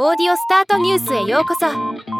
オーディオスタートニュースへようこそ。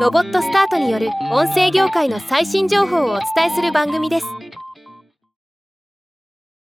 ロボットスタートによる音声業界の最新情報をお伝えする番組です。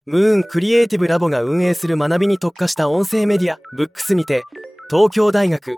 ムーンクリエイティブラボが運営する学びに特化した音声メディアブックスにて東京大学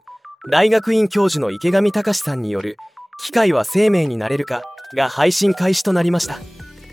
大学院教授の池上隆さんによる「機械は生命になれるか?」が配信開始となりました。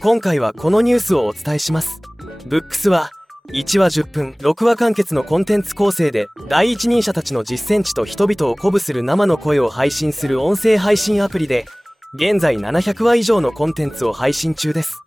今回はこのニュースをお伝えします。ブックスは1話10分6話完結のコンテンツ構成で第一人者たちの実践地と人々を鼓舞する生の声を配信する音声配信アプリで現在700話以上のコンテンツを配信中です。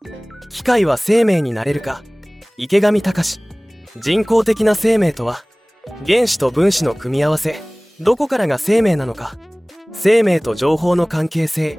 機械は生命になれるか。池上隆。人工的な生命とは原子と分子の組み合わせ。どこからが生命なのか。生命と情報の関係性。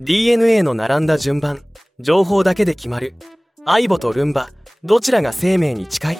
DNA の並んだ順番。情報だけで決まる。アイボとルンバどちらが生命に近い？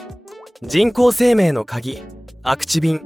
人工生命の鍵アクチビン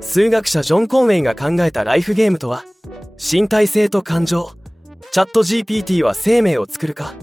数学者ジョン・コンウェイが考えたライフゲームとは？身体性と感情。チャット GPT は生命を作るか？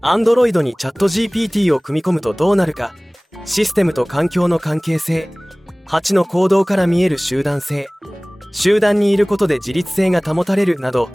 アンドロイドにチャット GPT を組み込むとどうなるか？システムと環境の関係性。蜂の行動から見える集団性。集団にいることで自立性が保たれるなど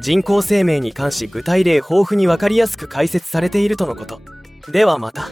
人工生命に関し具体例豊富に分かりやすく解説されているとのこと。ではまた。